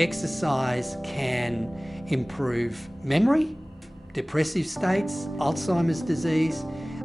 exercise can improve memory, depressive states, Alzheimer's disease,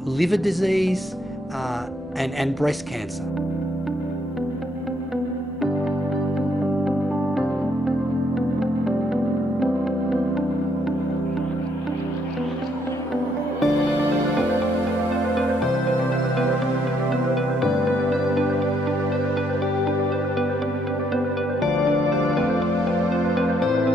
liver disease, uh, and, and breast cancer.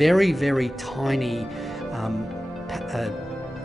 Very, very tiny um, pa- uh,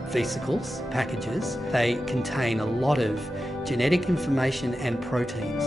vesicles, packages. They contain a lot of genetic information and proteins.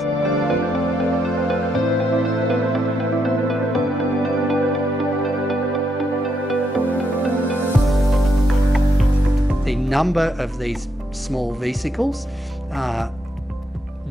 The number of these small vesicles uh,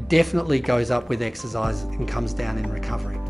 definitely goes up with exercise and comes down in recovery.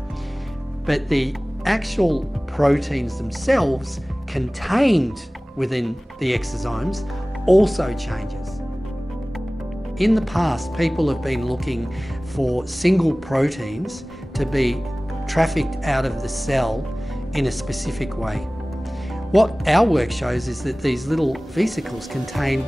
But the actual proteins themselves contained within the exosomes also changes. In the past, people have been looking for single proteins to be trafficked out of the cell in a specific way. What our work shows is that these little vesicles contain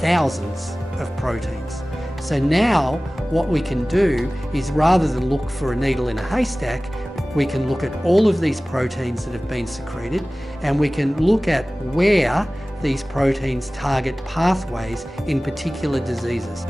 thousands of proteins. So now what we can do is rather than look for a needle in a haystack, we can look at all of these proteins that have been secreted and we can look at where these proteins target pathways in particular diseases.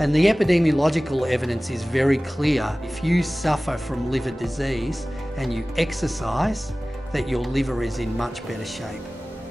And the epidemiological evidence is very clear. If you suffer from liver disease and you exercise, that your liver is in much better shape.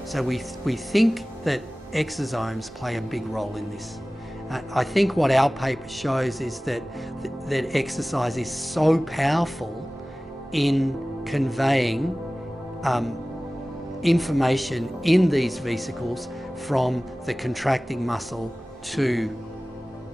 So we, we think that exosomes play a big role in this. I think what our paper shows is that, that exercise is so powerful in conveying um, information in these vesicles from the contracting muscle to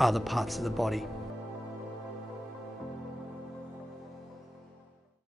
other parts of the body.